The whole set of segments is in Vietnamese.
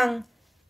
văn,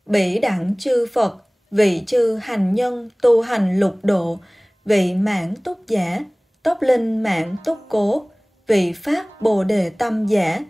bỉ đẳng chư Phật, vị chư hành nhân tu hành lục độ, vị mãn túc giả tốc linh mãn túc cố, vị phát bồ đề tâm giả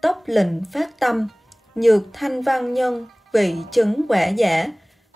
tốc lệnh phát tâm, nhược thanh văn nhân, vị chứng quả giả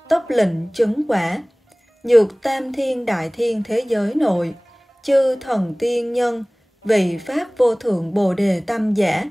tốc lệnh chứng quả, nhược tam thiên đại thiên thế giới nội, chư thần tiên nhân, vị phát vô thượng bồ đề tâm giả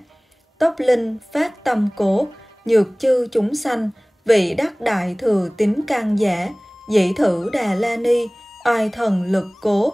tốc linh phát tâm cố nhược chư chúng sanh, vị đắc đại thừa tín căn giả, dĩ thử đà la ni, oai thần lực cố,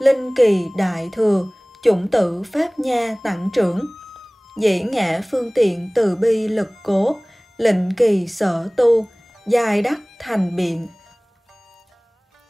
linh kỳ đại thừa, chủng tử pháp nha tặng trưởng. Dĩ ngã phương tiện từ bi lực cố, lệnh kỳ sở tu, giai đắc thành biện.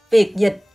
Việc dịch.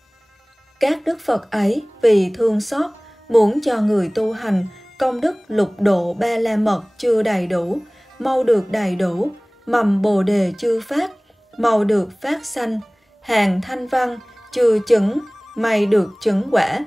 Các đức phật ấy vì thương xót, muốn cho người tu hành công đức lục độ ba la mật chưa đầy đủ mau được đầy đủ, mầm bồ đề chưa phát, mau được phát sanh, hàng thanh văn chưa chứng, may được chứng quả.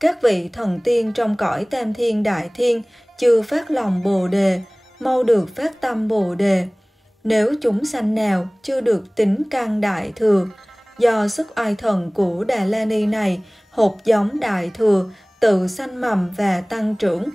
Các vị thần tiên trong cõi tam thiên đại thiên chưa phát lòng bồ đề, mau được phát tâm bồ đề. Nếu chúng sanh nào chưa được tính căn đại thừa, do sức oai thần của đà la ni này hột giống đại thừa, tự sanh mầm và tăng trưởng,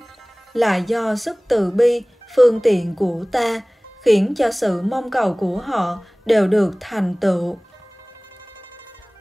là do sức từ bi phương tiện của ta khiến cho sự mong cầu của họ đều được thành tựu.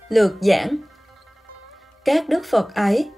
Lược giảng các đức phật ấy,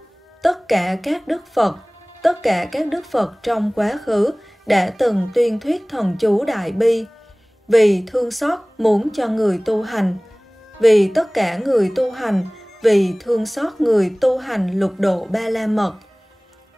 tất cả các đức phật, tất cả các đức phật trong quá khứ đã từng tuyên thuyết thần chú đại bi. Vì thương xót muốn cho người tu hành, vì tất cả người tu hành, vì thương xót người tu hành lục độ ba la mật.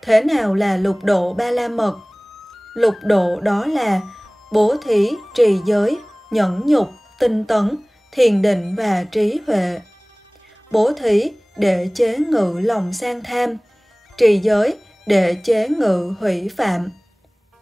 Thế nào là lục độ ba la mật? Lục độ đó là bố thí, trì giới, nhẫn nhục, tinh tấn, thiền định và trí huệ. Bố thí, để chế ngự lòng sang tham. Trì giới, để chế ngự hủy phạm.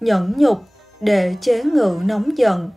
Nhẫn nhục, để chế ngự nóng giận.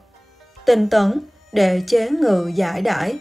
Tinh tấn, để chế ngự giải đãi.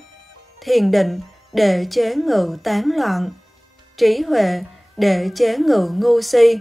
Thiền định, để chế ngự tán loạn. Trí huệ, để chế ngự ngu si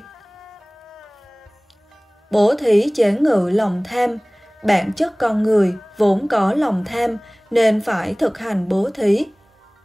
bố thí chế ngự lòng tham. Bản chất con người vốn có lòng tham nên phải thực hành bố thí.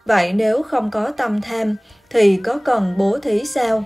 Vậy nếu không có tâm tham thì có cần bố thí sao?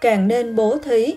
Càng nên bố thí,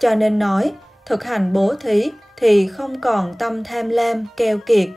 cho nên nói thực hành bố thí thì không còn tâm tham lam keo kiệt.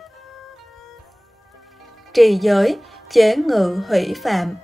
Trì giới chế ngự hủy phạm.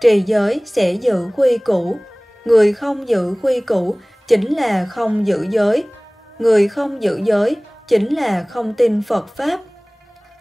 Trì giới sẽ giữ quy củ. Người không giữ quy củ chính là không giữ giới. Người không giữ giới chính là không tin phật pháp.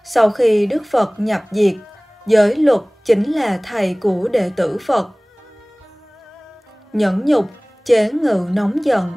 Sau khi đức phật nhập diệt, giới luật chính là thầy của đệ tử phật. Nhẫn nhục, chế ngự, nóng giận.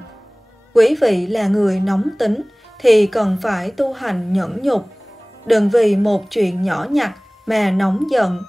Quý vị là người nóng tính thì cần phải tu hành nhẫn nhục. Đừng vì một chuyện nhỏ nhặt mà nóng giận.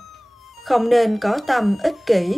Không nên có tâm ích kỷ.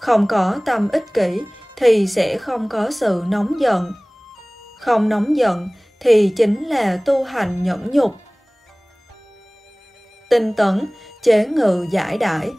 Không có tâm ích kỷ thì sẽ không có sự nóng giận. Không nóng giận thì chính là tu hành nhẫn nhục. Tinh tấn, chế ngự giải đãi.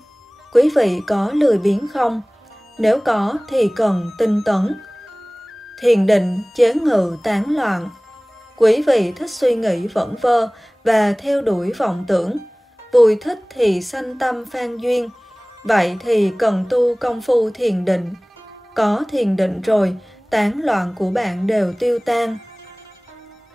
Quý vị có lười biếng không? Nếu có thì cần tinh tấn. Thiền định, chế ngự, tán loạn. Quý vị thích suy nghĩ vẩn vơ và theo đuổi vọng tưởng. Vui thích thì sanh tâm phan duyên. Vậy thì cần tu công phu thiền định có thiền định rồi, tán loạn của bạn đều tiêu tan.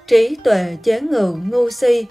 Trí tuệ chế ngự ngu si.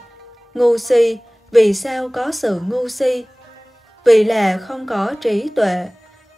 Ngu si, vì sao có sự ngu si? Vì là không có trí tuệ.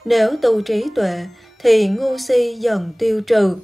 Nếu tu trí tuệ, thì ngu si dần tiêu trừ.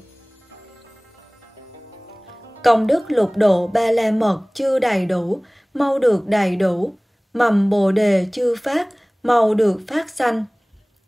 Công đức lục độ ba la mật chưa đầy đủ, mau được đầy đủ. Mầm bồ đề chưa phát, mau được phát sanh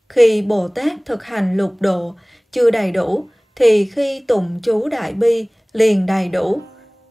khi bồ tát thực hành lục độ, chưa đầy đủ, thì khi tụng chú đại bi, liền đầy đủ.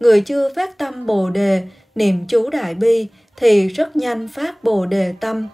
Người chưa phát tâm bồ đề, niệm chú đại bi, thì rất nhanh phát bồ đề tâm.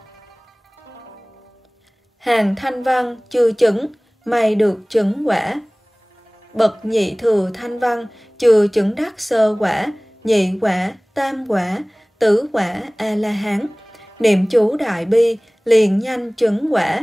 Hàng thanh văn chưa chứng, may được chứng quả. Bậc nhị thừa thanh văn chưa chứng đắc sơ quả, nhị quả, tam quả, tứ quả a la hán. Niệm chú đại bi, liền nhanh chứng quả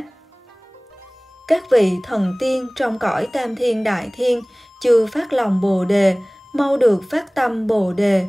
các vị thần tiên trong cõi tam thiên đại thiên chưa phát lòng bồ đề mau được phát tâm bồ đề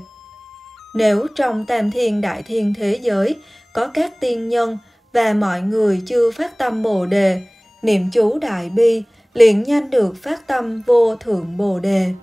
Nếu trong tam thiên đại thiên thế giới có các tiên nhân và mọi người chưa phát tâm Bồ đề, niệm chú đại bi liền nhanh được phát tâm vô thượng Bồ đề.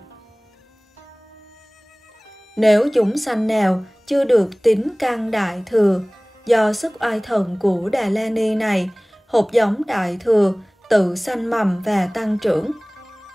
Nếu chúng sanh nào chưa được tính căn đại thừa, do sức oai thần của Đà La Ni này, hộp giống đại thừa tự sanh mầm và tăng trưởng.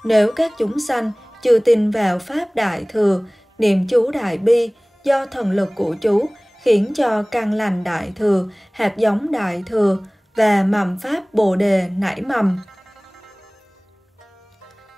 Nếu các chúng sanh chưa tin vào Pháp Đại Thừa, niệm chú Đại Bi do thần lực của chú khiến cho căn lành Đại Thừa, hạt giống Đại Thừa và mầm Pháp Bồ Đề nảy mầm.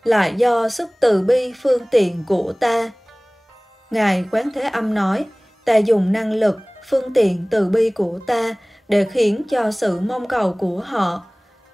Lại do sức từ bi phương tiện của ta. Ngài Quán Thế Âm nói, ta dùng năng lực, phương tiện từ bi của ta để khiến cho sự mong cầu của họ,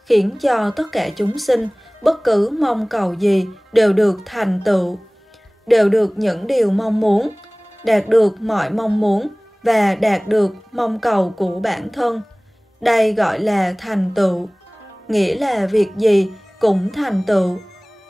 khiến cho tất cả chúng sinh bất cứ mong cầu gì đều được thành tựu, đều được những điều mong muốn, đạt được mọi mong muốn và đạt được mong cầu của bản thân. Đây gọi là thành tựu, nghĩa là việc gì cũng thành tựu.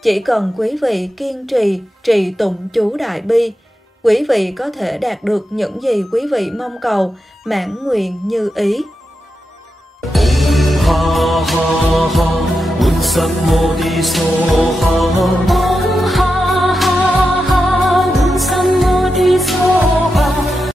Chỉ cần quý vị kiên trì trì tụng chú Đại Bi, quý vị có thể đạt được những gì quý vị mong cầu, mãn nguyện như ý. 哈哈哈，满心摩地梭哈。